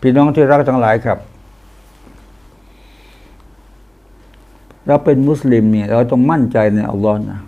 พี่น้องที่รักทั้งหลายครับ เราเป็นมุสลิมเนี่ยเราต้องมั่นใจในอัลลอฮ์นะ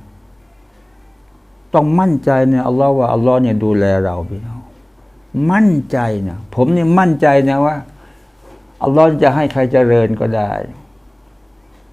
ต้องมั่นใจในอัลลอฮ์ว่าอัลลอฮ์เนี่ยดูแลเราพี่น้องมั่นใจนะผมนี่มั่นใจนะว่าอัลลอฮ์จะให้ใครเจริญก็ได้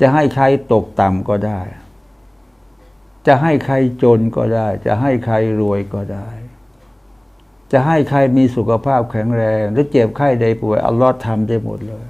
จะให้ใครตกต่ำก็ได้ จะให้ใครจนก็ได้ จะให้ใครรวยก็ได้ จะให้ใครมีสุขภาพแข็งแรง หรือเจ็บไข้ใดป่วย อัลลอฮ์ทำได้หมดเลย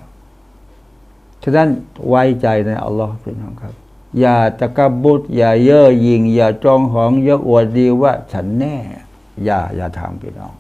ฉะนั้นไว้ใจในอัลลอฮ์พี่น้องครับ อย่าตะกบบุตอย่าเย่อหยิ่ง อย่าจองหองอย่าอวดดีว่าฉันแน่ อย่าอย่าทำพี่น้อง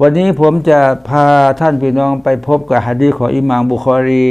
วันนี้ผมจะพาท่านพี่น้องไปพบกับฮะดีของอิหม่ามบุคอรี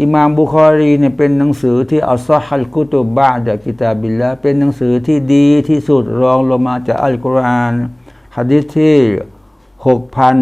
อิมามบุคอรีเนี่ยเป็นหนังสือที่อัลซอฮัลกุตุบะดะกิตาบิลละเป็นหนังสือที่ดีที่สุดรองลงมาจากอัลกุรอานฮะดีษที่หกพัน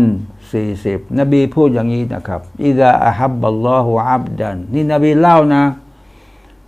สี่สิบนบีพูดอย่างนี้นะครับอิดะอะฮับบัลลอฮุอับดัน นี่นบีเล่านะ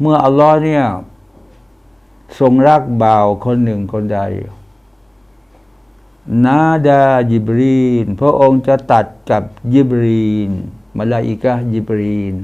เมื่ออัลลอฮ์เนี่ยทรงรักบ่าวคนหนึ่งคนใด นาดายิบรีน พระองค์จะตัดกับยิบรีนมาลาอิกะยิบรีน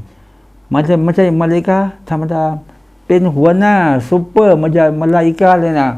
ม่ใช่ไม่ใช่มาลาอิกะธรรมดา เป็นหัวหน้าซุปเปอร์มาจากมาลาอิกะเลยนะ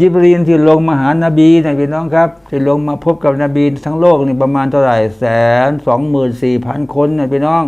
ยิบรีนที่ลงมาหานาบีนะพี่น้องครับที่ลงมาพบกับนบีทั้งโลกนี่ประมาณเท่าไหร่แสนสองหมื่นสี่พันคนนะพี่น้อง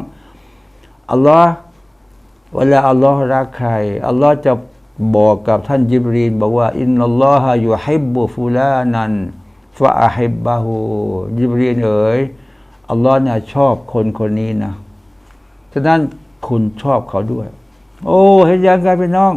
อัลลอฮ์เวลาอัลลอฮ์รักใครอัลลอฮ์จะบอกกับท่านยิบรีนบอกว่า อินนัลลอฮะยูฮิบบุฟูลานันฟะอาฮิบบะฮูยิบรีนเอ๋ยอัลลอฮ์เนี่ยชอบคนคนนี้นะฉะนั้น คุณชอบเขาด้วย โอ้เห็นยังไงพี่น้อง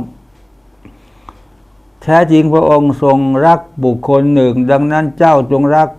แท้จริงพระองค์ทรงรักบุคคลหนึ่ง ดังนั้นเจ้าจงรัก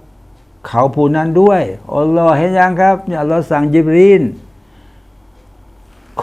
เขาผู้นั้นด้วยอัลลอฮ์เห็นยังครับเนี่ยอัลลอฮ์สั่งยิบรีน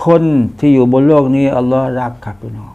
คนที่อยู่บนโลกนี้อัลลอฮ์รักครับพี่น้อง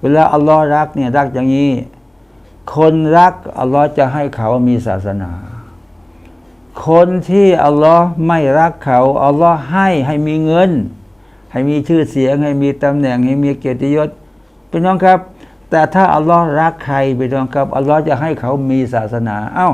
เวลาอัลลอฮ์รักเนี่ยรักอย่างนี้ คนรักอัลลอฮ์จะให้เขามีศาสนา คนที่อัลลอฮ์ไม่รักเขาอัลลอฮ์ให้ให้มีเงิน ให้มีชื่อเสียง ให้มีตำแหน่ง ให้มีเกียรติยศพี่น้องครับ แต่ถ้าอัลลอฮ์รักใครพี่น้องครับอัลลอฮ์จะให้เขามีศาสนา เอ้า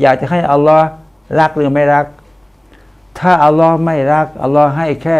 อยากจะให้อัลลอฮ์รักหรือไม่รัก ถ้าอัลลอฮ์ไม่รักอัลลอฮ์ให้แค่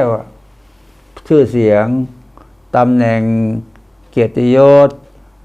ชื่อเสียงตำแหน่งเกียรติยศ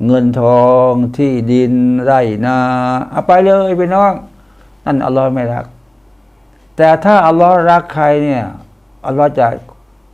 เงินทองที่ดินไร่นาเอาไปเลยพี่น้องนั่นอัลลอฮ์ไม่รัก แต่ถ้าอัลลอฮ์รักใครเนี่ยอัลลอฮ์จะ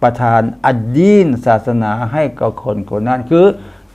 ประทานอัดดีนศาสนาให้กับคนคนนั้น คือ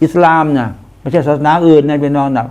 อิสลามนะไม่ใช่ศาสนาอื่นนะพี่น้องนะ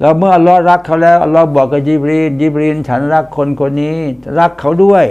แล้วเมื่ออัลลอฮ์รักเขาแล้วอัลลอฮ์บอกกับยิบรีนยิบรีนฉันรักคนคนนี้ รักเขาด้วย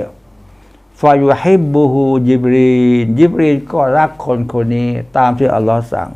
ฟายูฮิบบูฮูยิบรีนยิบรีนก็รักคนคนนี้ ตามที่อัลลอฮ์สั่ง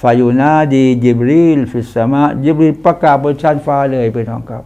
ฟายูนาดียิบรีลฟิสมายิบรีนประกาศบนชั้นฟ้าเลยพี่น้องครับ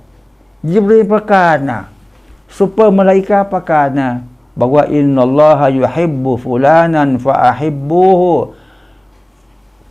ยิบรีนประกาศนะซุปเปอร์มาลาอิกาประกาศนะ บอกว่าอินนัลลอฮะยูฮิบบุฟูลานันฟาอาฮิบบูฮ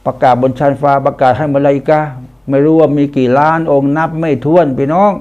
ประกาศบนชั้นฟ้าประกาศให้มาลาอิกาไม่รู้ว่ามีกี่ล้านองค์นับไม่ถ้วนพี่น้อง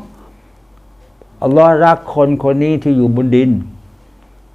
อัลลอฮ์รักคนคนนี้ที่อยู่บนดิน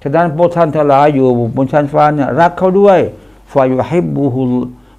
ฉะนั้นพวกท่านทลายอยู่บนชั้นฟ้าเนี่ยรักเขาด้วยฟายุฮิบบูฮู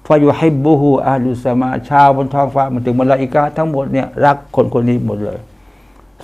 ฟายุฮิบบูฮูอาลุสมาชาวบนท้องฟ้ามันถึงมาลาอิกาทั้งหมดเนี่ยรักคนคนนี้หมดเลย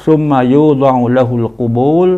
ซุมมายูดองละหุลกูบูล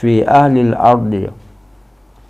ฟีอาลิลอาร์ดี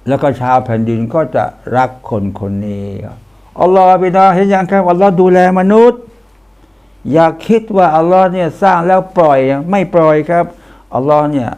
แล้วก็ชาวแผ่นดินก็จะรักคนคนนี้อัลลอฮ์พี่น้องเห็นยังครับอัลลอฮ์ดูแลมนุษย์ อย่าคิดว่าอัลลอฮ์เนี่ยสร้างแล้วปล่อยไม่ปล่อยครับอัลลอฮ์เนี่ย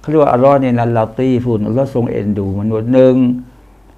เขาเรียกว่าอัลลอฮ์เนี่ยนัลลาตีฟุนอัลลอฮ์ทรงเอ็นดูมนุษย์หนึ่ง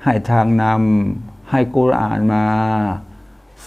ให้ทางนำให้กุรอานมา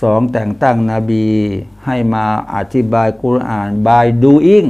สองแต่งตั้งนบี ให้มาอธิบายกุรอาน by doing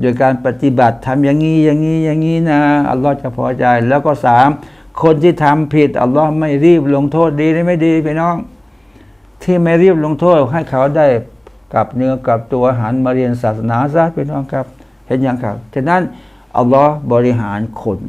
โดยการปฏิบัติทำอย่างนี้อย่างนี้อย่างนี้นะอัลลอฮ์จะพอใจ แล้วก็สามคนที่ทำผิดอัลลอฮ์ไม่รีบลงโทษดีหรือไม่ดีพี่น้อง ที่ไม่รีบลงโทษให้เขาได้กลับเนื้อกลับตัวหันมาเรียนศาสนาซะพี่น้องครับ เห็นยังครับฉะนั้นอัลลอฮ์บริหารคน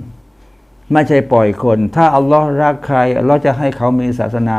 ไม่ใช่ปล่อยคน ถ้าอัลลอฮ์รักใครอัลลอฮ์จะให้เขามีศาสนา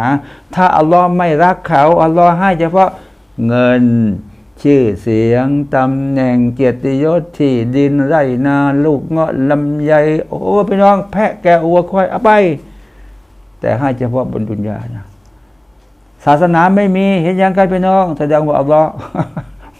ถ้าอัลลอฮ์ไม่รักเขาอัลลอฮ์ให้เฉพาะเงิน ชื่อเสียงตำแหน่งเกียรติยศที่ดินไร่นาลูกเงาะลำไยโอ้พี่น้อง แพะแกะวัวควายเอาไป แต่ให้เฉพาะบนดุนยานะศาสนาไม่มีเห็นยังกันพี่น้องแสดงว่าอัลลอฮ์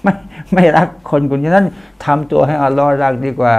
ไม่ ไม่รักคนคนนี้นั้นทำตัวให้อัลลอฮ์รักดีกว่า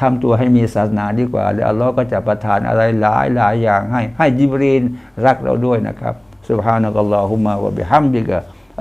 ทำตัวให้มีศาสนาดีกว่าแล้วอัลลอฮ์ก็จะประทานอะไรหลายหลายอย่างให้ ให้จิบรีนรักเราด้วยนะครับ سبحانك اللهم وبحمدك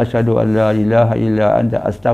อัชฮะดุอัลลอฮิลาฮะอิลลาอันตะอัสตั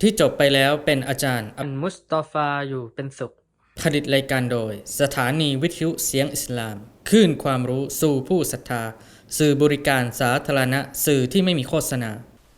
ที่จบไปแล้วเป็นอาจารย์ อันมุสตอฟาอยู่เป็นสุข ผลิตรายการโดย สถานีวิทยุเสียงอิสลามคลื่นความรู้สู่ผู้ศรัทธา สื่อบริการสาธารณะ สื่อที่ไม่มีโฆษณา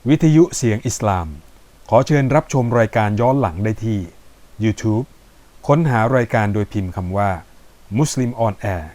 วิทยุเสียงอิสลาม ขอเชิญรับชมรายการย้อนหลังได้ที่ YouTube ค้นหารายการโดยพิมพ์คำว่ามุสลิมออนแอร์